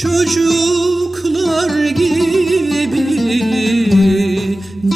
Çocuklar gibi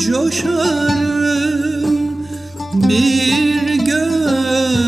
coşarım. Bir görsen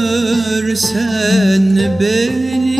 beni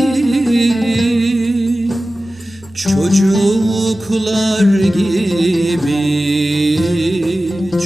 Çocuklar gibi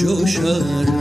coşarım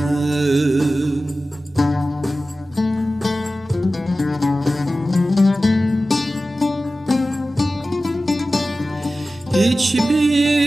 Hiçbir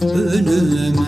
önüme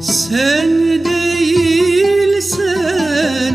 sen değilsen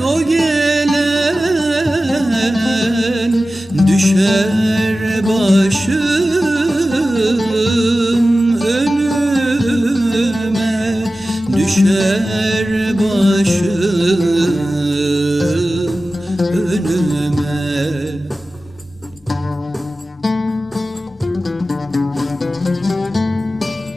o gelen düşer başım önüme düşer başım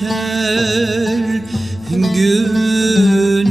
geçer günüm.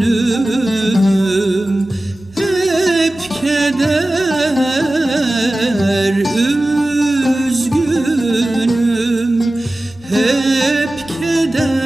Hep keder üzgünüm. Hep keder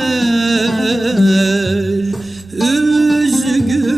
üzgünüm.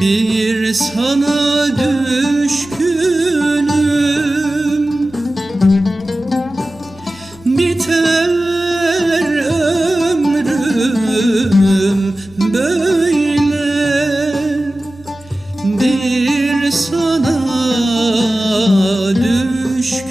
Bir sana düşkünüm. Biter Bir sana düşkünüm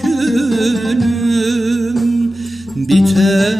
Biter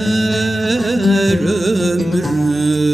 ömrüm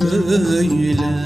böyle.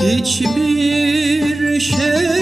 Hiçbir şey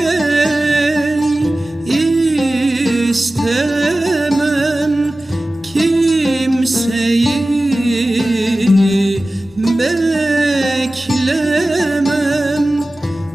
beklemem.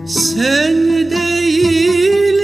Sen değilsen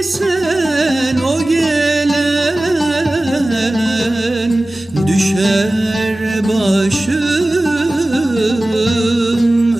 o gelen düşer başım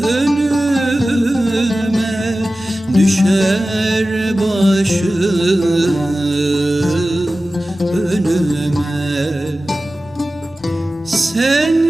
önüme. Düşer başım önüme. Sen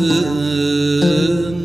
başım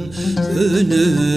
önüme